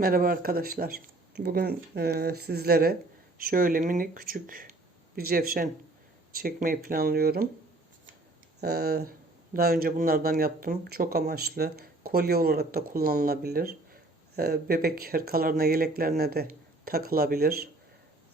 Merhaba arkadaşlar. Bugün e, sizlere şöyle minik küçük bir cevşen çekmeyi planlıyorum. E, daha önce bunlardan yaptım. Çok amaçlı. Kolye olarak da kullanılabilir. E, bebek hırkalarına, yeleklerine de takılabilir.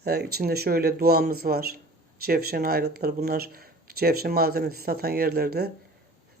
E, içinde şöyle duamız var. Cevşen ayrıtları. Bunlar cevşen malzemesi satan yerlerde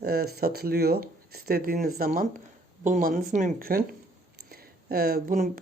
e, satılıyor. İstediğiniz zaman bulmanız mümkün. Ee, bunu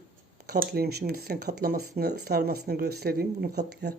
katlayayım şimdi size katlamasını sarmasını göstereyim. Bunu katlaya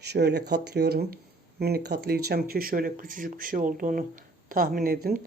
şöyle katlıyorum. Mini katlayacağım ki şöyle küçücük bir şey olduğunu tahmin edin.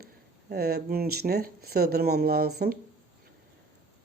Ee, bunun içine sığdırmam lazım.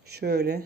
Şöyle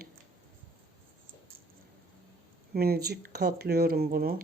minicik katlıyorum bunu.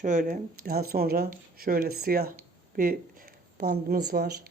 Şöyle daha sonra şöyle siyah bir bandımız var.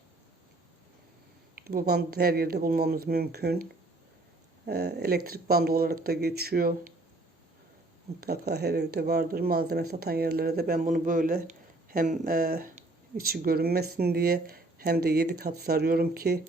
Bu bandı her yerde bulmamız mümkün. Ee, elektrik bandı olarak da geçiyor. Mutlaka her evde vardır. Malzeme satan yerlere de ben bunu böyle hem e, içi görünmesin diye hem de 7 kat sarıyorum ki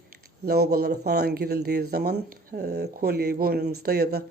lavabolara falan girildiği zaman e, kolyeyi boynumuzda ya da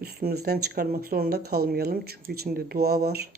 üstümüzden çıkarmak zorunda kalmayalım. Çünkü içinde dua var.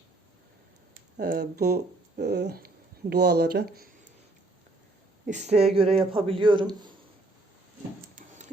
Ee, bu e, duaları isteğe göre yapabiliyorum.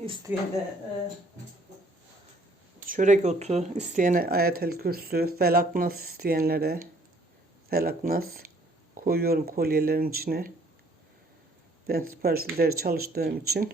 İsteyene e, çörek otu, isteyene ayetel kürsü, felaknas isteyenlere felaknas koyuyorum kolyelerin içine. Ben sipariş üzeri çalıştığım için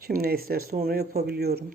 kim ne isterse onu yapabiliyorum.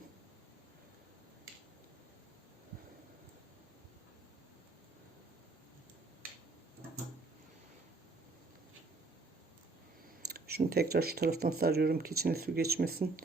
Şunu tekrar şu taraftan sarıyorum ki içine su geçmesin.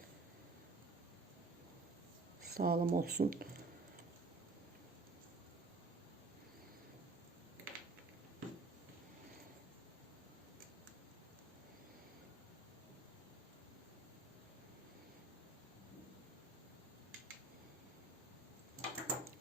Sağlam olsun.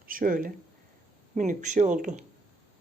Şöyle minik bir şey oldu.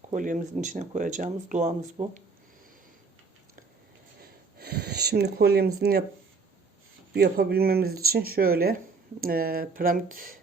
Kolyemizin içine koyacağımız duamız bu. Şimdi kolyemizin yap, yapabilmemiz için şöyle e, piramit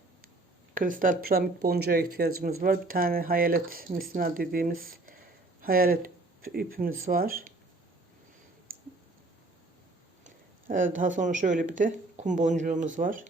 kristal piramit boncuğa ihtiyacımız var. Bir tane hayalet misina dediğimiz hayalet ipimiz var. E, daha sonra şöyle bir de kum boncuğumuz var.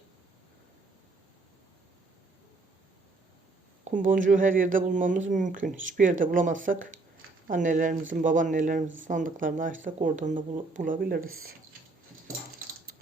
Kum boncuğu her yerde bulmamız mümkün. Hiçbir yerde bulamazsak annelerimizin, babaannelerimizin sandıklarını açsak oradan da bulabiliriz.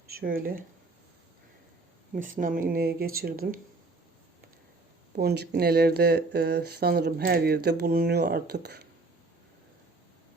Şöyle misinamı iğneye geçirdim. Boncuk iğneleri de e, sanırım her yerde bulunuyor artık.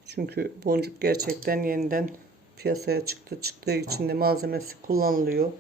Çünkü boncuk gerçekten yeniden piyasaya çıktı. Çıktığı için de malzemesi kullanılıyor.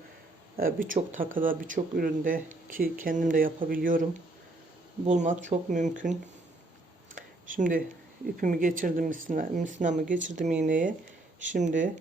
E, birçok takıda, birçok üründe ki kendim de yapabiliyorum. Bulmak çok mümkün. Şimdi ipimi geçirdim misina, misinamı geçirdim iğneye. Şimdi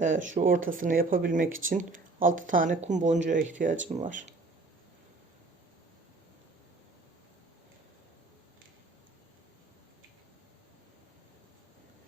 e, şu ortasını yapabilmek için 6 tane kum boncuğa ihtiyacım var.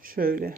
Şöyle.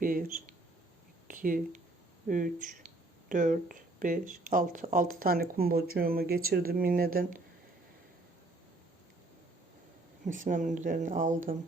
Bir, iki, üç, dört, beş, altı. Altı tane kum boncuğumu geçirdim iğneden misinamın üzerine aldım.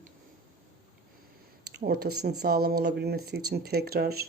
Ortasının sağlam olabilmesi için tekrar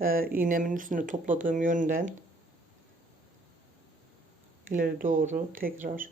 e, iğnemin üstünü topladığım yönden ileri doğru tekrar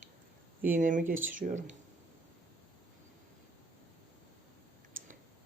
iğnemi geçiriyorum.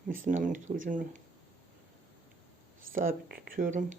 Misinamın iki ucunu sabit tutuyorum.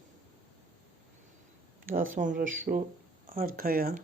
Daha sonra şu arkaya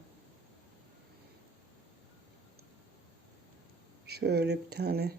Şöyle bir tane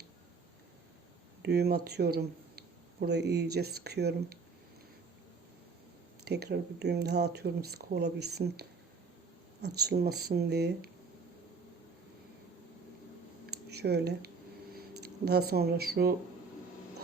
düğüm atıyorum. Burayı iyice sıkıyorum. Tekrar bir düğüm daha atıyorum sıkı olabilsin. Açılmasın diye. Şöyle. Daha sonra şu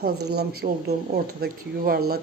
hazırlamış olduğum ortadaki yuvarlak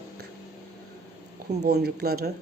kum boncukları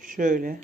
şöyle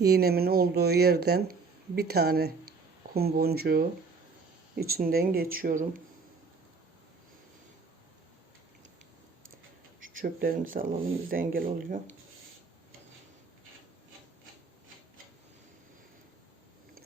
iğnemin olduğu yerden bir tane kum boncuğu içinden geçiyorum. Şu çöplerimizi alalım bize engel oluyor.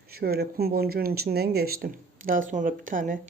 Şöyle kum boncuğun içinden geçtim. Daha sonra bir tane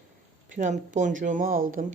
piramit boncuğumu aldım.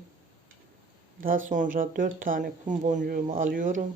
Daha sonra 4 tane kum boncuğumu alıyorum.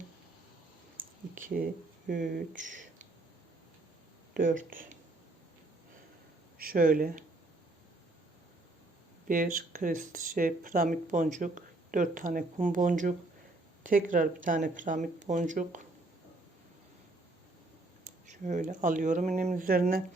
2 3 4 şöyle. Bir krist şey piramit boncuk 4 tane kum boncuk tekrar bir tane piramit boncuk. Şöyle alıyorum iğnemin üzerine.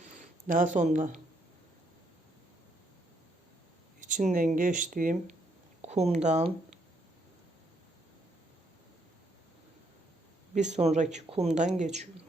Daha sonra içinden geçtiğim kumdan bir sonraki kumdan geçiyorum.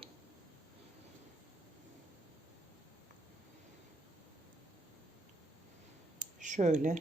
Şöyle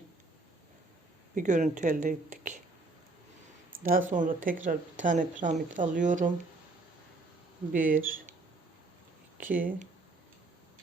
bir görüntü elde ettik. Daha sonra tekrar bir tane piramit alıyorum. 1 2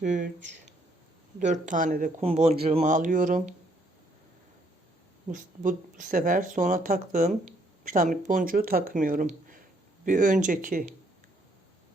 3 4 tane de kum boncuğumu alıyorum. Bu, bu, bu sefer sonra taktığım piramit boncuğu takmıyorum. Bir önceki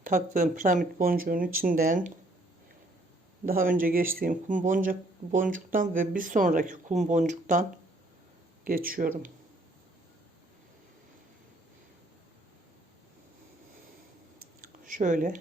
taktığım piramit boncuğun içinden daha önce geçtiğim kum boncuk, boncuktan ve bir sonraki kum boncuktan geçiyorum. Şöyle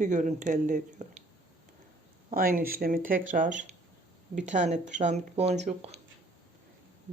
bir görüntü elde ediyorum. Aynı işlemi tekrar bir tane piramit boncuk,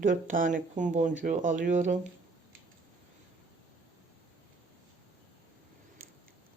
dört tane kum boncuğu alıyorum.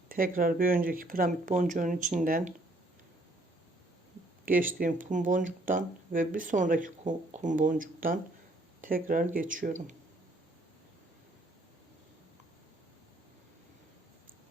Tekrar bir önceki piramit boncuğun içinden geçtiğim kum boncuktan ve bir sonraki kum boncuktan tekrar geçiyorum.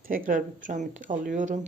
Tekrar bir piramit alıyorum.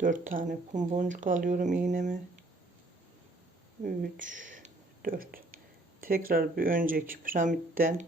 4 tane kum boncuk alıyorum iğnemi. 3 4 tekrar bir önceki piramitten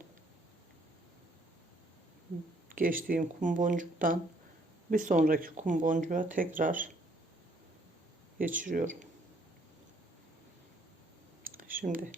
geçtiğim kum boncuktan bir sonraki kum boncuğa tekrar geçiriyorum. Şimdi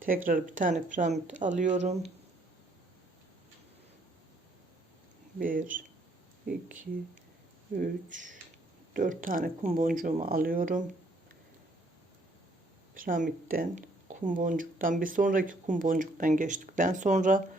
tekrar bir tane piramit alıyorum. 1 2 3 4 tane kum boncuğumu alıyorum. Piramitten kum boncuktan bir sonraki kum boncuktan geçtikten sonra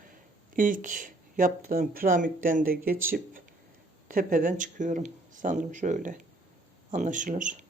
ilk yaptığım piramitten de geçip tepeden çıkıyorum. Sanırım şöyle anlaşılır.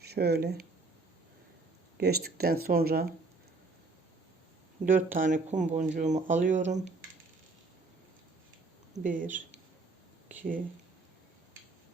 Şöyle geçtikten sonra 4 tane kum boncuğumu alıyorum. 1 2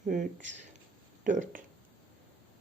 3 4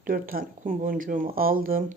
4 tane kum boncuğumu aldım.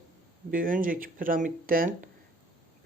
Bir önceki piramitten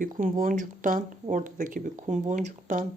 bir kum boncuktan, ortadaki bir kum boncuktan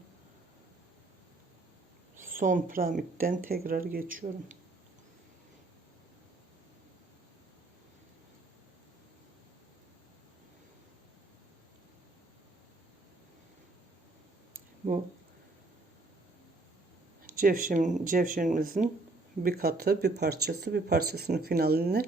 son piramitten tekrar geçiyorum. Bu cevşim, cevşimimizin bir katı, bir parçası, bir parçasının finalini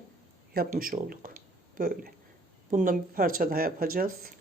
yapmış olduk. Böyle. Bundan bir parça daha yapacağız.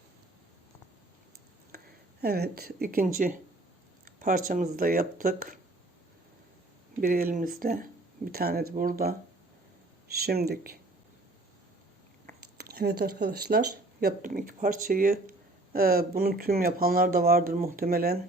Evet, ikinci parçamızı da yaptık. Bir elimizde, bir tane de burada. Şimdik. Evet arkadaşlar, yaptım iki parçayı. Ee, bunu tüm yapanlar da vardır muhtemelen.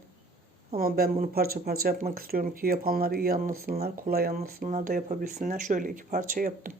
Ama ben bunu parça parça yapmak istiyorum ki yapanlar iyi anlasınlar, kolay anlasınlar da yapabilsinler. Şöyle iki parça yaptım.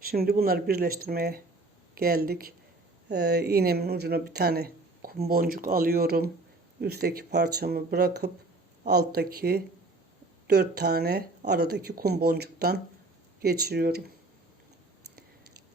Şimdi bunları birleştirmeye geldik. Ee, iğnemin ucuna bir tane kum boncuk alıyorum. Üstteki parçamı bırakıp alttaki dört tane aradaki kum boncuktan geçiriyorum.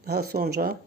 Daha sonra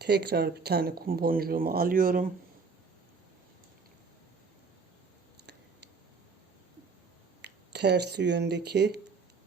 tekrar bir tane kum boncuğumu alıyorum. tersi yöndeki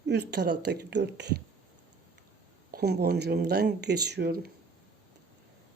üst taraftaki dört kum boncuğumdan geçiyorum.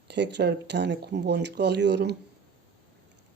Tekrar bir tane kum boncuk alıyorum.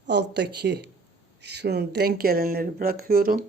Alttaki şunun denk gelenleri bırakıyorum.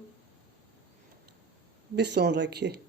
Bir sonraki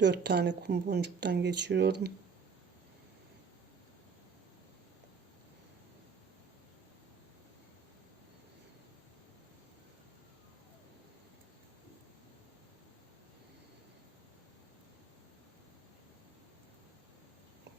4 tane kum boncuktan geçiriyorum.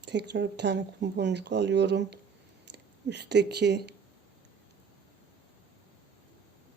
Tekrar bir tane kum boncuk alıyorum. Üstteki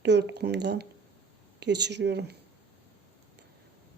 4 kumdan geçiriyorum.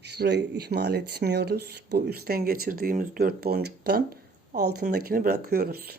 Şurayı ihmal etmiyoruz. Bu üstten geçirdiğimiz 4 boncuktan altındakini bırakıyoruz.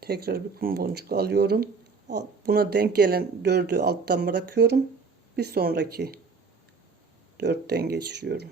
Tekrar bir kum boncuk alıyorum. Buna denk gelen 4'ü alttan bırakıyorum. Bir sonraki 4'ten geçiriyorum.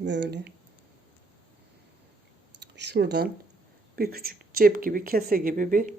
Böyle. Şuradan bir küçük cep gibi kese gibi bir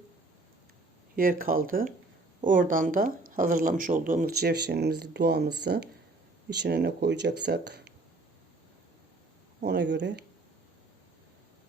yer kaldı. Oradan da hazırlamış olduğumuz cevşenimizi, doğamızı içine ne koyacaksak ona göre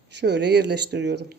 şöyle yerleştiriyorum.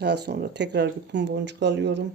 Daha sonra tekrar bir kum boncuk alıyorum.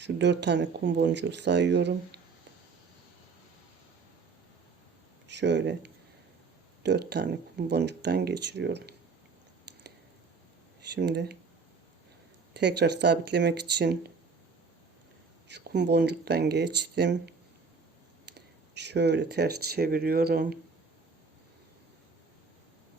Şu dört tane kum boncuğu sayıyorum. Şöyle dört tane kum boncuktan geçiriyorum. Şimdi tekrar sabitlemek için şu kum boncuktan geçtim. Şöyle ters çeviriyorum.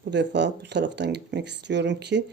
Bu defa bu taraftan gitmek istiyorum ki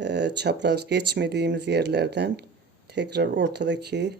e, çapraz geçmediğimiz yerlerden tekrar ortadaki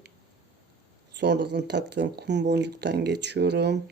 sonradan taktığım kum boncuktan geçiyorum.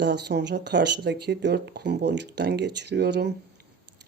Daha sonra karşıdaki 4 kum boncuktan geçiriyorum.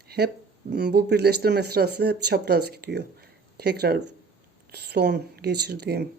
Hep bu birleştirme sırası hep çapraz gidiyor. Tekrar son geçirdiğim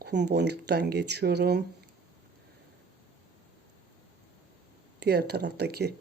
kum boncuktan geçiyorum. Diğer taraftaki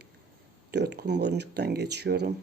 4 kum boncuktan geçiyorum.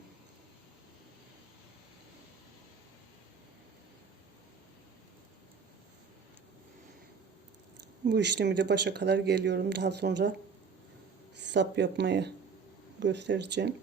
Bu işlemi de başa kadar geliyorum. Daha sonra sap yapmayı göstereceğim.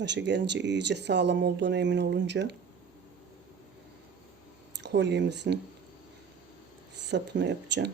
Başa gelince iyice sağlam olduğuna emin olunca kolyemizin sapını yapacağım.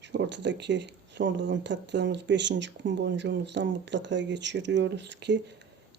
Şu ortadaki sonradan taktığımız 5. kum boncuğumuzdan mutlaka geçiriyoruz ki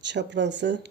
çaprazı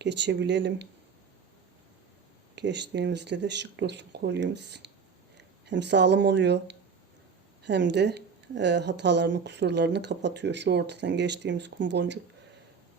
geçebilelim. Geçtiğimizde de şık dursun kolyemiz. Hem sağlam oluyor hem de e, hatalarını kusurlarını kapatıyor. Şu ortadan geçtiğimiz kum boncuk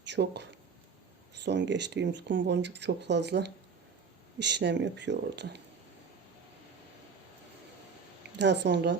çok son geçtiğimiz kum boncuk çok fazla işlem yapıyor orada. Daha sonra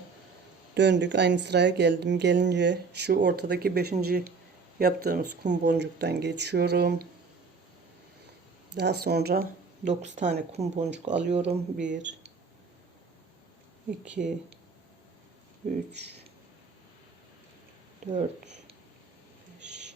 döndük aynı sıraya geldim. Gelince şu ortadaki 5. yaptığımız kum boncuktan geçiyorum. Daha sonra 9 tane kum boncuk alıyorum. 1 2 3 4 5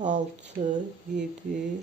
6 7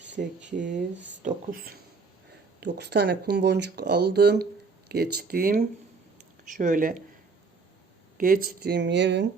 8 9 9 tane kum boncuk aldım. Geçtiğim şöyle geçtiğim yerin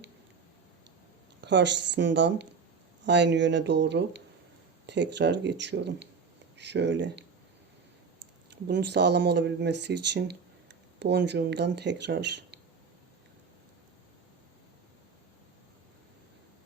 karşısından aynı yöne doğru tekrar geçiyorum. Şöyle. Bunun sağlam olabilmesi için boncuğumdan tekrar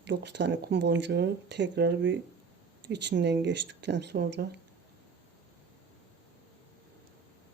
9 tane kum boncuğu tekrar bir içinden geçtikten sonra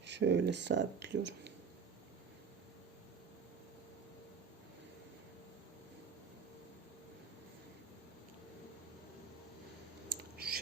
şöyle sabitliyorum.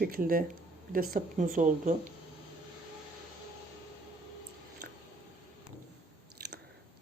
Şekilde bir de sapımız oldu.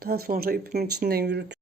Daha sonra ipimin içinden yürütüyorum.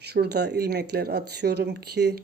Şurada ilmekler atıyorum ki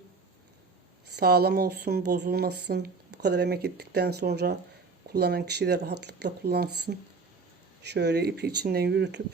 sağlam olsun, bozulmasın. Bu kadar emek ettikten sonra kullanan kişi de rahatlıkla kullansın. Şöyle ipi içinden yürütüp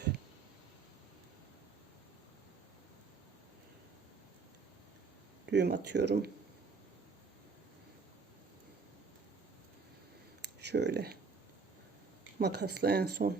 düğüm atıyorum. Şöyle makasla en son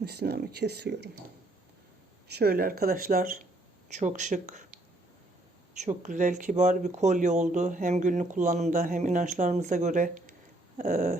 misinamı kesiyorum. Şöyle arkadaşlar çok şık çok güzel kibar bir kolye oldu. Hem günlük kullanımda hem inançlarımıza göre e,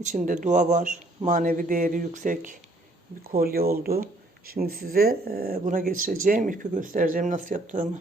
içinde dua var. Manevi değeri yüksek bir kolye oldu. Şimdi size e, buna geçireceğim ipi göstereceğim nasıl yaptığımı.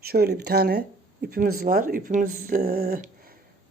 Şöyle bir tane ipimiz var. İpimiz e,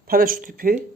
paraşüt ipi.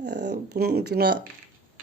E, bunun ucuna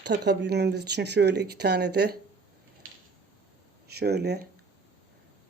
takabilmemiz için şöyle iki tane de şöyle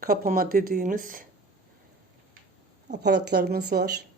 kapama dediğimiz aparatlarımız var.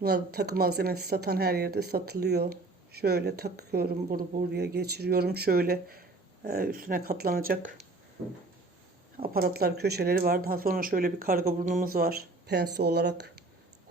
Bunlar takı malzemesi satan her yerde satılıyor. Şöyle takıyorum bunu buraya geçiriyorum. Şöyle e, üstüne katlanacak aparatlar köşeleri var. Daha sonra şöyle bir karga burnumuz var. Pense olarak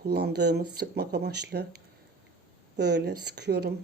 kullandığımız sıkmak amaçlı. Böyle sıkıyorum.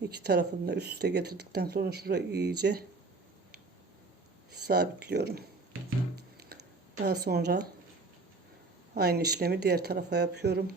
İki tarafını da üst üste getirdikten sonra şurayı iyice sabitliyorum. Daha sonra aynı işlemi diğer tarafa yapıyorum.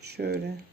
Şöyle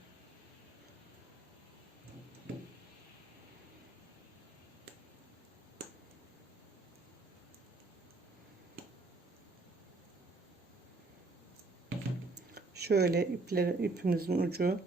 Şöyle ipler, ipimizin ucu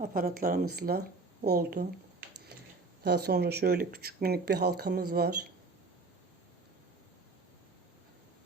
aparatlarımızla oldu. Daha sonra şöyle küçük minik bir halkamız var.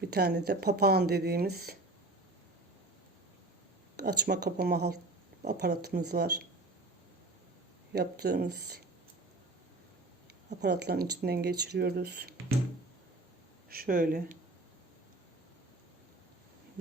Bir tane de papağan dediğimiz açma kapama aparatımız var. Yaptığımız aparatların içinden geçiriyoruz. Şöyle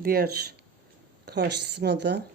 diğer karşısına da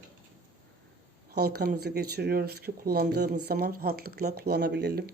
halkamızı geçiriyoruz ki kullandığımız zaman rahatlıkla kullanabilelim.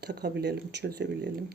Takabilelim, çözebilelim.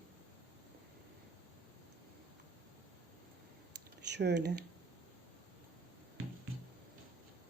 Şöyle.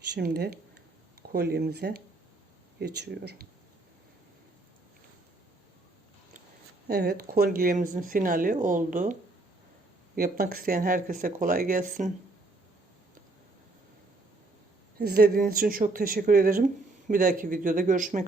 Şimdi kolyemize geçiriyorum. Evet, kolyemizin finali oldu. Yapmak isteyen herkese kolay gelsin. İzlediğiniz için çok teşekkür ederim. Bir dahaki videoda görüşmek